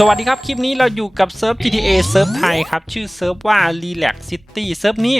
สวัสดีครับ คลิปนี้เราอยู่กับเซิร์ฟ GTA เซิร์ฟไทยครับ ชื่อเซิร์ฟว่า Relax City เซิร์ฟนี้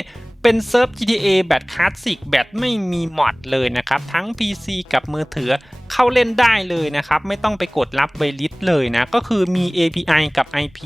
เป็นเซิร์ฟ GTA แบบคลาสสิกแบบไม่มีมอดเลยนะครับ ทั้ง PC กับมือถือเข้าเล่นได้เลยนะครับ ไม่ต้องไปกดรับเวลิสเลยนะ ก็คือมี API กับ IP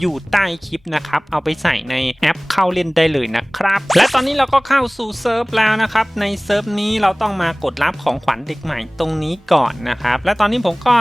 อยู่ใต้คลิปนะครับ เอาไปใส่ในแอปเข้าเล่นได้เลยนะครับ และตอนนี้เราก็เข้าสู่เซิร์ฟแล้วนะครับ ในเซิร์ฟนี้เราต้องมากดรับของขวัญเด็กใหม่ตรงนี้ก่อนนะครับ และตอนนี้ผมก็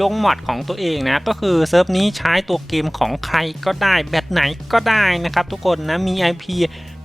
ลงมอดของตัวเองนะ ก็คือเซิร์ฟนี้ใช้ตัวเกมของใครก็ได้แบตไหนก็ได้นะครับทุกคนนะมี IP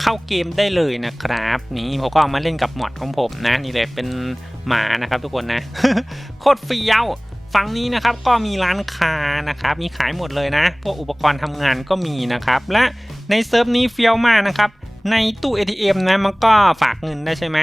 เข้าเกมได้เลยนะครับ นี่ผมก็เอามาเล่นกับมอดของผมนะ นี่เลยเป็นหมานะครับทุกคนนะโคตรเฟี้ยวฝั่งนี้นะครับก็มีร้านค้านะครับมีขายหมดเลยนะ พวกอุปกรณ์ทำงานก็มีนะครับ และในเซิร์ฟนี้เฟี้ยวมากนะครับ ในตู้ ATM นะมันก็ฝากเงินได้ใช่ไหม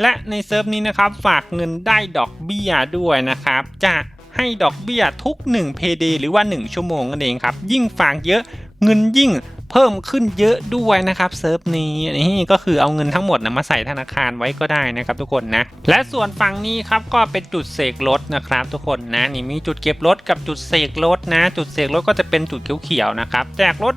และในเซิร์ฟนี้นะครับฝากเงินได้ดอกเบี้ยด้วยนะครับ จะให้ดอกเบี้ยทุก1 payday หรือว่า 1 ชั่วโมงนั่นเองครับ ยิ่งฝากเยอะเงินยิ่ง เพิ่มขึ้นเยอะด้วยนะครับเซิร์ฟนี้นี่ก็คือเอาเงินทั้งหมดนะมาใส่ธนาคารไว้ก็ได้นะครับทุกคนนะและส่วนฝั่งนี้ครับก็เป็นจุดเสกรถนะครับทุกคนนะนี่มีจุดเก็บรถกับจุดเสกรถนะ จุดเสกรถก็จะเป็นจุดเขียวๆนะครับแจกรถ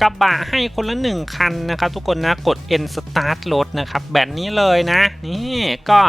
กระบะให้คนละ 1 คันนะครับทุกคนนะกด N Start รถนะครับแบบนี้เลยนะ นี่ก็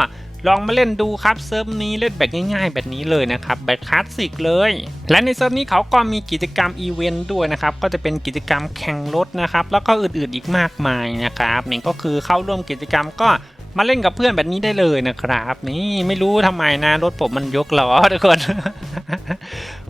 ลองมาเล่นดูครับเซิร์ฟนี้เล่นแบบง่ายๆ แบบนี้เลยนะครับแบบคลาสสิกเลย และในเซิร์ฟนี้เขาก็มีกิจกรรมอีเวนต์ด้วยนะครับก็จะเป็นกิจกรรมแข่งรถนะครับแล้วก็อื่นๆอีกมากมายนะครับนี่ก็คือเข้าร่วมกิจกรรมก็มาเล่นกับเพื่อนแบบนี้ได้เลยนะครับ นี่ไม่รู้ทำไมนะรถผมมันยกล้อทุกคน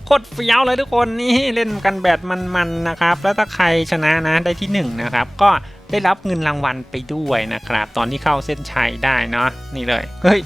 โคตรเฟี้ยวเลยทุกคนนี่เล่นกันแบบมันๆนะครับ แล้วถ้าใครชนะนะได้ที่หนึ่งนะครับก็ ได้รับเงินรางวัลไปด้วยนะครับ ตอนที่เข้าเส้นชัยได้เนาะนี่เลยเฮ้ย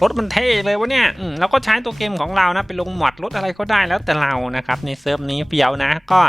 รถมันเท่เลยวะเนี่ยอืมเราก็ใช้ตัวเกมของเรานะไปลงหมอดรถอะไรก็ได้แล้วแต่เรานะครับในเซิร์ฟนี้เปียวนะก็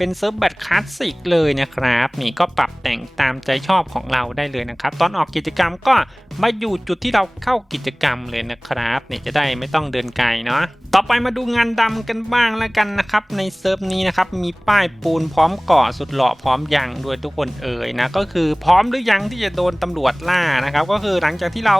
เป็นเซิร์ฟแบบคลาสสิกเลยนะครับนี่ก็ปรับแต่งตามใจชอบของเราได้เลยนะครับ ตอนออกกิจกรรมก็มาอยู่จุดที่เราเข้ากิจกรรมเลยนะครับนี่จะได้ไม่ต้องเดินไกลเนาะต่อไปมาดูงานดำกันบ้างแล้วกันนะครับ ในเซิร์ฟนี้นะครับมีป้ายปูนพร้อมก่อสุดหล่อพร้อมยังด้วยทุกคนเอ่ยนะก็คือพร้อมหรือยังที่จะโดนตำรวจล่านะครับ ก็คือหลังจากที่เรา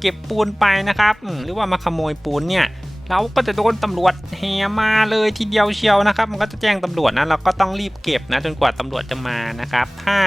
เก็บปูนไปนะครับหรือว่ามาขโมยปูนเนี่ย เราก็จะโดนตำรวจแห่มาเลยทีเดียวเชียวนะครับ มันก็จะแจ้งตำรวจนะเราก็ต้องรีบเก็บนะจนกว่าตำรวจจะมานะครับ ถ้า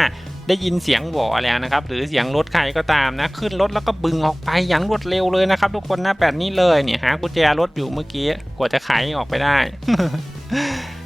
ได้ยินเสียงหวอแล้วนะครับ หรือเสียงรถใครก็ตามนะ ขึ้นรถแล้วก็บึงออกไปอย่างรวดเร็วเลยนะครับ ทุกคนนะแบบนี้เลยเนี่ยหากุญแจรถอยู่เมื่อกี้กว่าจะไขออกไปได้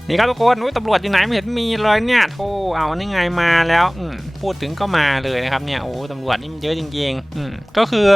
นี่ครับทุกคนอุ๊ยตำรวจอยู่ไหนไม่เห็นมีเลยเนี่ยโทรเอานี่ไงมาแล้วอืพูดถึงก็มาเลยนะครับเนี่ยโอ้ตำรวจนี่มันเยอะจริงๆอืก็คือ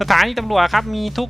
สถานีตำรวจครับมีทุก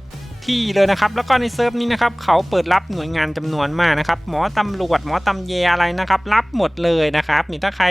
ที่เลยนะครับ แล้วก็ในเซิร์ฟนี้นะครับเขาเปิดรับหน่วยงานจำนวนมากนะครับ หมอตำรวจหมอตำแยอะไรนะครับ รับหมดเลยนะครับนี่ถ้าใคร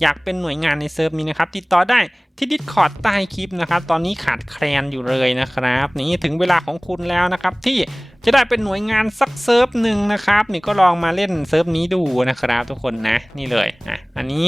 อยากเป็นหน่วยงานในเซิร์ฟนี้นะครับ ติดต่อได้ที่ดิสคอร์ดใต้คลิปนะครับ ตอนนี้ขาดแคลนอยู่เลยนะครับ นี่ถึงเวลาของคุณแล้วนะครับ ที่จะได้เป็นหน่วยงานสักเซิร์ฟหนึ่งนะครับ นี่ก็ลองมาเล่นเซิร์ฟนี้ดูนะครับ ทุกคนนะนี่เลยอะอันนี้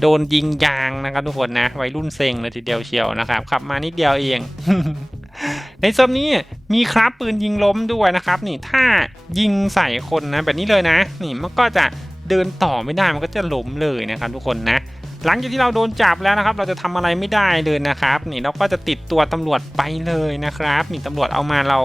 โดนยิงยางนะครับ ทุกคนนะวัยรุ่นเซ็งเลยทีเดียวเชียวนะครับขับมานิดเดียวเองในเซิร์ฟนี้ มีคราฟปืนยิงล้มด้วยนะครับ นี่ถ้ายิงใส่คนนะแบบนี้เลยนะ นี่มันก็จะเดินต่อไม่ได้มันก็จะล้มเลยนะครับ ทุกคนนะ หลังจากที่เราโดนจับแล้วนะครับ เราจะทำอะไรไม่ได้เลยนะครับ นี่เราก็จะติดตัวตำรวจไปเลยนะครับ นี่ตำรวจเอามาเรา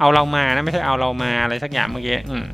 เอาเรามานะไม่ใช่เอาเรามาอะไรสักอย่างเมื่อกี้อืม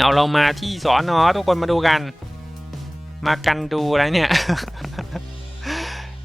เอาเรามาที่สอนอทุกคนมาดูกัน มากันดูอะไรเนี่ย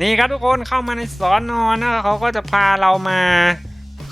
นี่ครับทุกคนเข้ามาในสอนอนะเขาก็จะพาเรามา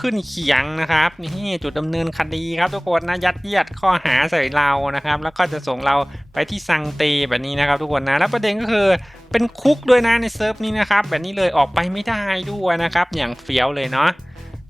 ขึ้นเขียงนะครับนี่จุดดำเนินคดีครับทุกคนนะยัดเยียดข้อหาใส่เรานะครับ แล้วก็จะส่งเราไปที่ซังเตแบบนี้นะครับ ทุกคนนะแล้วประเด็นก็คือเป็นคุกด้วยนะในเซิร์ฟนี้นะครับแบบนี้เลยออกไปไม่ได้ด้วยนะครับ อย่างเฟี้ยวเลยเนาะ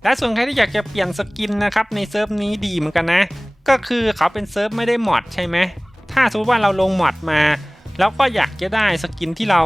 และส่วนใครที่อยากจะเปลี่ยนสกินนะครับในเซิร์ฟนี้ดีเหมือนกันนะ ก็คือเขาเป็นเซิร์ฟไม่ได้มอดใช่ไหมถ้าสมมติว่าเราลงมอดมา แล้วก็อยากจะได้สกินที่เรา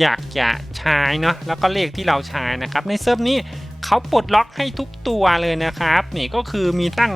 อยากจะใช้เนาะแล้วก็เลขที่เราใช้นะครับในเซิร์ฟนี้ เขาปลดล็อกให้ทุกตัวเลยนะครับนี่ก็คือมีตั้ง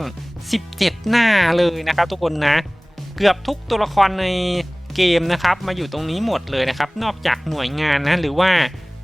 17 หน้าเลยนะครับ ทุกคนนะ เกือบทุกตัวละครในเกมนะครับ มาอยู่ตรงนี้หมดเลยนะครับ นอกจากหน่วยงานนะหรือว่า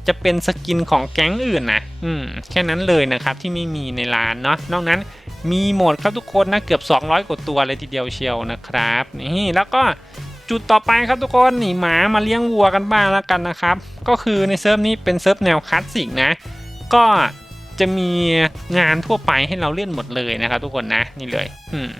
จะเป็นสกินของแก๊งอื่นนะอืมแค่นั้นเลยนะครับที่ไม่มีในร้านเนาะนอกนั้นมีหมดครับทุกคนนะเกือบ 200 กว่าตัวเลยทีเดียวเชียวนะครับนี่แล้วก็จุดต่อไปครับทุกคนนี่หมามาเลี้ยงวัวกันบ้างแล้วกันนะครับ ก็คือในเซิร์ฟนี้เป็นเซิร์ฟแนวคลาสสิกนะ ก็ จะมีงานทั่วไปให้เราเล่นหมดเลยนะครับทุกคนนะนี่เลยอืม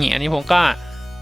นี่อันนี้ผมก็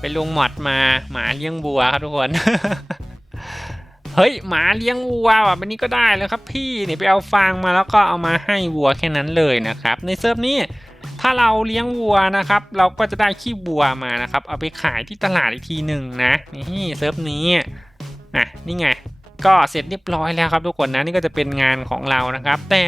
ไปลงหมอดมาหมาเลี้ยงวัวครับทุกคนเฮ้ยหมาเลี้ยงวัวว่ะวันนี้ก็ได้แล้วครับพี่เนี่ยไปเอาฟางมาแล้วก็เอามาให้วัวแค่นั้นเลยนะครับ ในเซิร์ฟนี้ถ้าเราเลี้ยงวัวนะครับ เราก็จะได้ขี้วัวมานะครับ เอาไปขายที่ตลาดอีกทีหนึ่งนะนี่เซิร์ฟนี้อะนี่ไง ก็เสร็จเรียบร้อยแล้วครับทุกคนนะนี่ก็จะเป็นงานของเรานะครับ แต่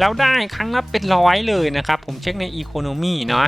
เราได้ครั้งละเป็นร้อยเลยนะครับ ผมเช็คในอีโคโนมีเนาะ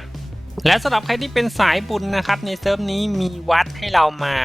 และสำหรับใครที่เป็นสายบุญนะครับ ในเซิร์ฟนี้มีวัดให้เรามา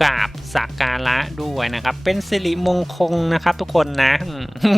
กราบสักการะด้วยนะครับ เป็นสิริมงคลนะครับ ทุกคนนะ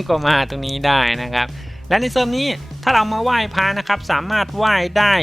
ก็มาตรงนี้ได้นะครับ และในเซิร์ฟนี้ถ้าเรามาไหว้พระนะครับ สามารถไหว้ได้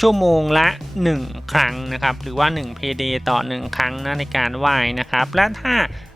ชั่วโมงละ 1 ครั้งนะครับ หรือว่า1เพเดต่อ 1 ครั้งนะในการไหว้นะครับ และถ้า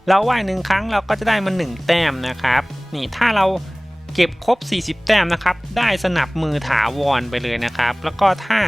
เราไหว้หนึ่งครั้งเราก็จะได้มา 1 แต้มนะครับ นี่ถ้าเรา เก็บครบ 40 แต้มนะครับ ได้สนับมือถาวรไปเลยนะครับ แล้วก็ถ้า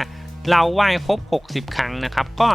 เราไหว้ครบ 60 ครั้งนะครับ ก็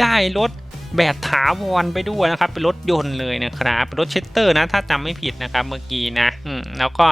ได้รถแบบถาวรไปด้วยนะครับ เป็นรถยนต์เลยนะครับเป็นรถเชสเตอร์นะ ถ้าจำไม่ผิดนะครับเมื่อกี้นะอืมแล้วก็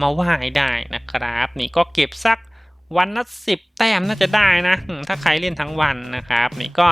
มาไหว้ได้นะครับ นี่ก็เก็บสักวันละสิบแต้มน่าจะได้นะ ถ้าใครเล่นทั้งวันนะครับ นี่ก็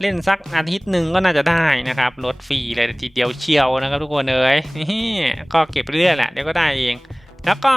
เล่นสักอาทิตย์หนึ่งก็น่าจะได้นะครับรถฟรีเลยทีเดียวเชียวนะครับทุกคนเอ้ยนี่ก็เก็บเรื่อยแหละเดี๋ยวก็ได้เอง แล้วก็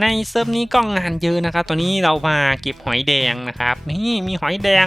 ในเซิร์ฟนี้ก็งานเยอะนะครับตอนนี้เรามาเก็บหอยแดงนะครับนี่มีหอยแดง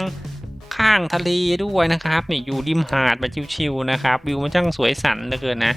ข้างทะเลด้วยนะครับนี่อยู่ริมหาดแบบชิวๆนะครับวิวมันช่างสวยสันเหลือเกินนะ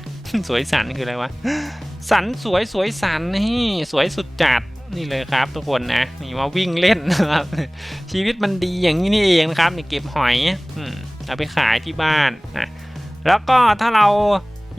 สวยสันคืออะไรวะสันสวยสวยสันนี่สวยสุดจัดนี่เลยครับ ทุกคนนะนี่มาวิ่งเล่นนะครับชีวิตมันดีอย่างนี้นี่เองนะครับนี่เก็บหอยอืมเอาไปขายที่บ้านนะแล้วก็ถ้าเรา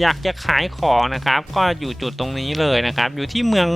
อยากจะขายของนะครับ ก็อยู่จุดตรงนี้เลยนะครับ อยู่ที่เมือง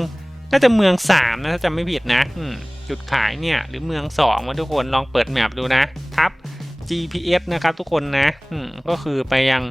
น่าจะเมืองสามนะถ้าจำไม่ผิดนะจุดขายเนี่ยหรือเมืองสองมาทุกคนลองเปิดแมปดูนะทับ GPS นะครับทุกคนนะก็คือไปยัง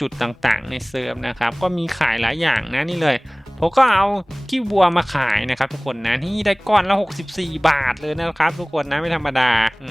จุดต่างๆ ในเซิร์ฟนะครับ ก็มีขายหลายอย่างนะนี่เลยผมก็เอาขี้วัวมาขายนะครับทุกคนนะนี่ได้ก้อนละ 64 บาทเลยนะครับ ทุกคนนะไม่ธรรมดาอื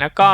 แล้วก็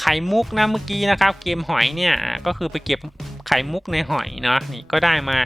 ไข่มุกนะเมื่อกี้นะครับ เกมหอยเนี่ยก็คือไปเก็บ ข่มุกในหอยเนาะนี่ก็ได้มา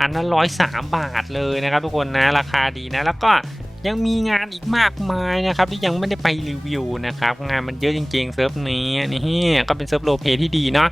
อันละร้อยสามบาทเลยนะครับทุกคนนะราคาดีนะแล้วก็ยังมีงานอีกมากมายนะครับที่ยังไม่ได้ไปรีวิวนะครับงานมันเยอะจริงๆเซิร์ฟนี้นี่ก็เป็นเซิร์ฟโลเพที่ดีเนาะ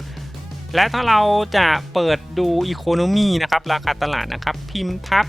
และถ้าเราจะเปิดดูอีโคโนมีนะครับราคาตลาดนะครับพิมพ์ทับ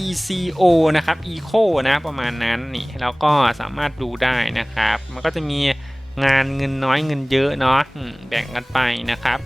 ECO นะครับ Eco นะประมาณนั้นนี่แล้วก็สามารถดูได้นะครับ มันก็จะมีงานเงินน้อยเงินเยอะเนาะแบ่งกันไปนะครับ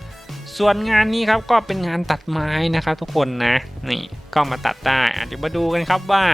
ส่วนงานนี้ครับก็เป็นงานตัดไม้นะครับทุกคนนะนี่ก็มาตัดได้อะเดี๋ยวมาดูกันครับว่า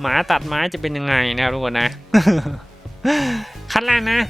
หมาตัดไม้จะเป็นยังไงนะครับทุกคนนะขั้นแรกนะ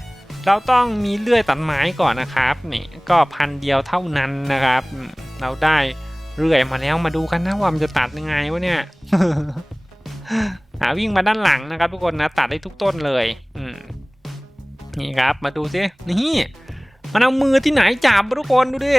เราต้องมีเลื่อยตัดไม้ก่อนนะครับนี่ก็พันเดียวเท่านั้นนะครับอืมเราได้เลื่อยมาแล้วมาดูกันนะว่ามันจะตัดยังไงวะเนี่ยอ่าวิ่งมาด้านหลังนะครับ ทุกคนนะตัดได้ทุกต้นเลย อืมนี่ครับมาดูซินี่ มันเอามือที่ไหนจับทุกคนดูดิ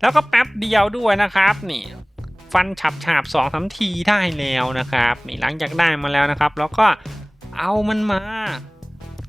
แล้วก็แป๊บเดียวด้วยนะครับนี่ฟันฉับฉาบสองสามทีได้แล้วนะครับนี่หลังจากได้มาแล้วนะครับ แล้วก็เอามันมา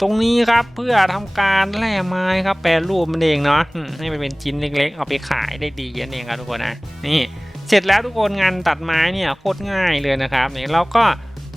ตรงนี้ครับเพื่อทำการแล่ไม้ครับแปรรูปมันเองเนาะให้มันเป็นชิ้นเล็กๆ เอาไปขายได้ดีนั่นเองครับทุกคนนะนี่เสร็จแล้วทุกคนงานตัดไม้เนี่ยโคตรง่ายเลยนะครับนี่เราก็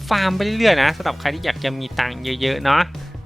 ฟาร์มไปเรื่อยๆนะสำหรับใครที่อยากจะมีตังค์เยอะๆเนาะ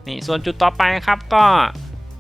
นี่ส่วนจุดต่อไปครับก็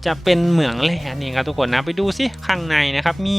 จะเป็นเหมืองแร่นี่ครับทุกคนนะไปดูสิข้างในนะครับมี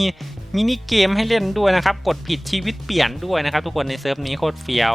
มินิเกมให้เล่นด้วยนะครับ กดผิดชีวิตเปลี่ยนด้วยนะครับ ทุกคนในเซิร์ฟนี้โคตรเฟี้ยว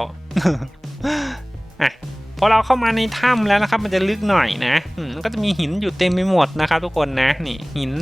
อะพอเราเข้ามาในถ้ำแล้วนะครับ มันจะลึกหน่อยนะอืมมันก็จะมีหินอยู่เต็มไปหมดนะครับ ทุกคนนะนี่หิน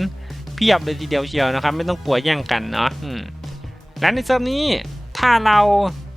เพียบเลยทีเดียวเชียวนะครับ ไม่ต้องกลัวแย่งกันเนาะอืมและในเซิร์ฟนี้ถ้าเรา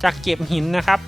จะเก็บหินนะครับ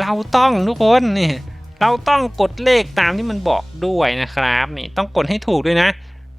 เราต้องทุกคนนี่ เราต้องกดเลขตามที่มันบอกด้วยนะครับนี่ต้องกดให้ถูกด้วยนะ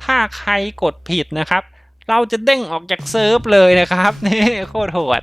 ถ้าใครกดผิดนะครับ เราจะเด้งออกจากเซิร์ฟเลยนะครับนี่โคตรโหด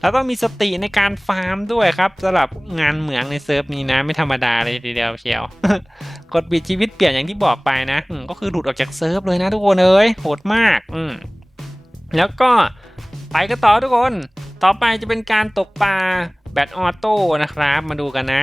เราต้องมีสติในการฟาร์มด้วยครับสำหรับงานเหมืองในเซิร์ฟนี้นะ ไม่ธรรมดาเลยทีเดียวเชียว กดปิดชีวิตเปลี่ยนอย่างที่บอกไปนะก็คือหลุดออกจากเซิร์ฟเลยนะทุกคนเอ้ยโหดมากอืมแล้วก็ไปกันต่อทุกคน ต่อไปจะเป็นการตกปลาแบตออโต้นะครับ มาดูกันนะ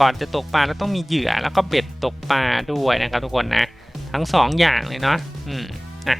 ก่อนจะตกปลาเราต้องมีเหยื่อแล้วก็เบ็ดตกปลาด้วยนะครับทุกคนนะทั้งสองอย่างเลยเนาะอืมอะ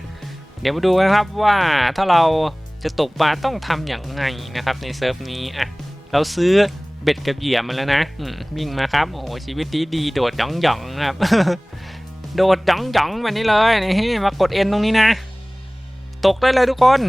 เดี๋ยวมาดูนะครับว่าถ้าเราจะตกปลาต้องทำอย่างไงนะครับในเซิร์ฟนี้อะเราซื้อเบ็ดกับเหยื่อมันแล้วนะอืมวิ่งมาครับโอ้โหชีวิตดีดีๆโดดหย่องหย่องๆนะครับ โดดหย่องหย่องๆแบบนี้เลยนี่มากดเอ็นตรงนี้นะ ตกได้เลยทุกคน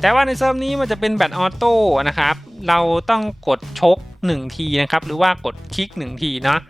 แต่ว่าในเซิร์ฟนี้มันจะเป็นแบตออโต้นะครับ เราต้องกดชก 1 ทีนะครับ หรือว่ากดคลิก 1 ทีเนาะ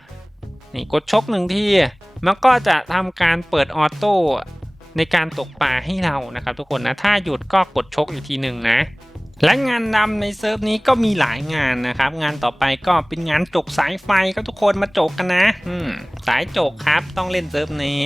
นี่กดชกหนึ่งทีมันก็จะทำการเปิดออโต้ในการตกปลาให้เรานะครับ ทุกคนนะถ้าหยุดก็กดชกอีกทีหนึ่งนะ และงานนำในเซิร์ฟนี้ก็มีหลายงานนะครับ งานต่อไปก็เป็นงานจกสายไฟครับทุกคนมาจกกันนะ อืมสายจกครับต้องเล่นเซิร์ฟนี้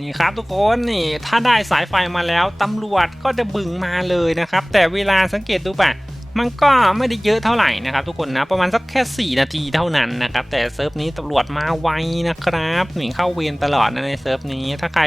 นี่ครับทุกคนนี่ถ้าได้สายไฟมาแล้วตำรวจก็จะบึงมาเลยนะครับ แต่เวลาสังเกตดูป่ะมันก็ไม่ได้เยอะเท่าไหร่นะครับ ทุกคนนะประมาณสักแค่ 4 นาทีเท่านั้นนะครับ แต่เซิร์ฟนี้ตำรวจมาไวนะครับหนีเข้าเวรตลอดนะในเซิร์ฟนี้ถ้าใคร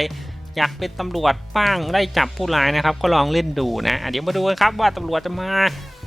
อยากเป็นตำรวจบ้างได้จับผู้ร้ายนะครับ ก็ลองเล่นดูนะะเดี๋ยวมาดูกันครับว่าตำรวจจะมา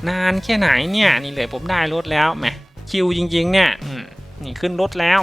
นานแค่ไหนเนี่ย นี่เลยผมได้รถแล้วแหมคิวจริงๆเนี่ยนี่ขึ้นรถแล้ว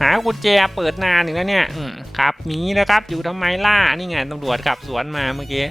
หากุญแจเปิดนานหนึ่งแล้วเนี่ยอืมครับมีนะครับ อยู่ทำไมล่านี่ไงตำรวจขับสวนมาเมื่อกี้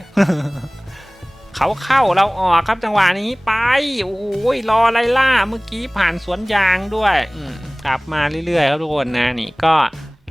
เขาเข้าเราออกครับจังหวะนี้ไปโอ้โหรอไล่ล่าเมื่อกี้ผ่านสวนยางด้วยอืมกลับมาเรื่อยๆครับทุกคนนะนี่ก็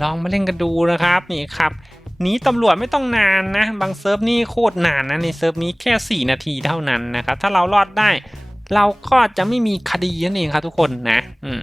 ลองมาเล่นกันดูนะครับ นี่ครับหนีตำรวจไม่ต้องนานนะ บางเซิร์ฟนี่โคตรนานนะในเซิร์ฟนี้แค่ 4 นาทีเท่านั้นนะครับ ถ้าเรารอดได้ เราก็จะไม่มีคดีนั่นเองครับทุกคนนะ อืม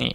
นี่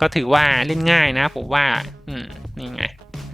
ก็ถือว่าเล่นง่ายนะผมว่า อืมนี่ไง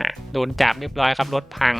อะโดนจับเรียบร้อยครับรถพัง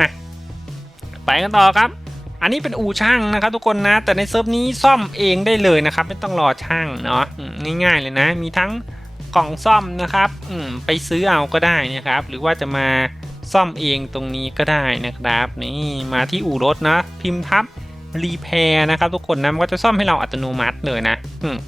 อะไปกันต่อครับ อันนี้เป็นอู่ช่างนะครับ ทุกคนนะ แต่ในเซิร์ฟนี้ซ่อมเองได้เลยนะครับ ไม่ต้องรอช่างเนาะง่ายๆเลยนะ มีทั้งกล่องซ่อมนะครับอืมไปซื้อเอาก็ได้นะครับ หรือว่าจะมาซ่อมเองตรงนี้ก็ได้นะครับ นี่มาที่อู่รถนะ พิมพ์ทับรีแพร์นะครับ ทุกคนนะมันก็จะซ่อมให้เราอัตโนมัติเลยนะ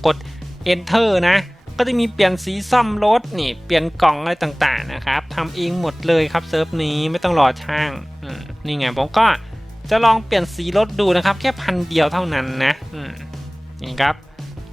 กด enter นะ ก็จะมีเปลี่ยนสีซ่อมรถนี่เปลี่ยนกล่องอะไรต่างๆนะครับทำเองหมดเลยครับเซิร์ฟนี้ไม่ต้องรอช่างนี่ไงผมก็จะลองเปลี่ยนสีรถดูนะครับ แค่พันเดียวเท่านั้นนะนี่ครับ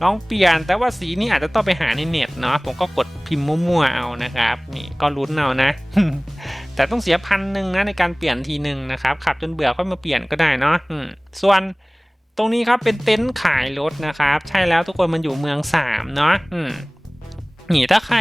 ลองเปลี่ยนแต่ว่าสีนี้อาจจะต้องไปหาในเน็ตเนาะผมก็กดพิมพ์มั่วๆเอานะครับ นี่ก็ลุ้นเอานะ แต่ต้องเสียพันหนึ่งนะในการเปลี่ยนทีหนึ่งนะครับขับจนเบื่อก็มาเปลี่ยนก็ได้เนาะส่วนตรงนี้ครับเป็นเต็นท์ขายรถนะครับ ใช่แล้วทุกคนมันอยู่เมืองสามเนาะ นี่ถ้าใคร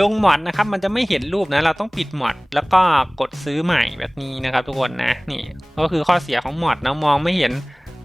ลงหมอดนะครับ มันจะไม่เห็นรูปนะ เราต้องปิดหมอดแล้วก็กดซื้อใหม่แบบนี้นะครับ ทุกคนนะ นี่ก็คือข้อเสียของหมอดนะมองไม่เห็น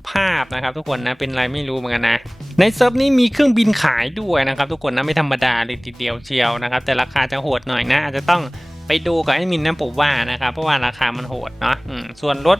ภาพนะครับ ทุกคนนะเป็นอะไรไม่รู้เหมือนกันนะในเซิร์ฟนี้มีเครื่องบินขายด้วยนะครับ ทุกคนนะไม่ธรรมดาเลยทีเดียวเชียวนะครับ แต่ราคาจะโหดหน่อยนะ อาจจะต้องไปดูกับไอ้มินนะผมว่านะครับ เพราะว่าราคามันโหดเนาะส่วนรถ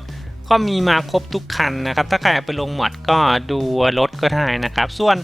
ก็มีมาครบทุกคันนะครับ ถ้าใครไปลงหมดก็ดูรถก็ได้นะครับ ส่วน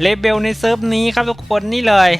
เลเบลในเซิร์ฟนี้ครับทุกคนนี่เลย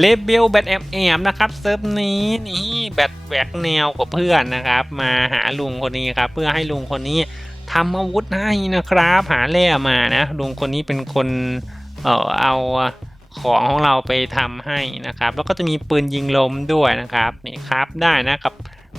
เลเบลแบทแอบแอบนะครับเซิร์ฟนี้นี่แบทแหวกแนวกับเพื่อนนะครับ มาหาลุงคนนี้ครับ เพื่อให้ลุงคนนี้ทำอาวุธให้นะครับ หาแร่มานะลุงคนนี้เป็นคนเออเอาของของเราไปทำให้นะครับ แล้วก็จะมีปืนยิงลมด้วยนะครับนี่ครับได้นะกับ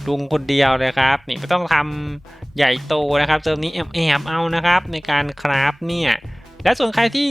ลุงคนเดียวเลยครับ นี่ไม่ต้องทำใหญ่โตนะครับเซิร์ฟนี้แอบแอบเอานะครับ ในการคราฟเนี่ย และส่วนใครที่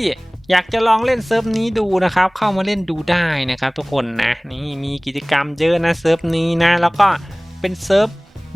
อยากจะลองเล่นเซิร์ฟนี้ดูนะครับ เข้ามาเล่นดูได้นะครับ ทุกคนนะนี่มีกิจกรรมเยอะนะเซิร์ฟนี้นะ แล้วก็เป็นเซิร์ฟ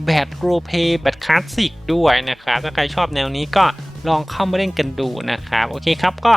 แบบโรเพย์แบบคลาสสิกด้วยนะครับ ถ้าใครชอบแนวนี้ก็ลองเข้ามาเล่นกันดูนะครับ โอเคครับก็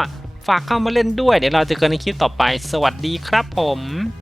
ฝากเข้ามาเล่นด้วย เดี๋ยวเราจะเจอกันในคลิปต่อไป สวัสดีครับผม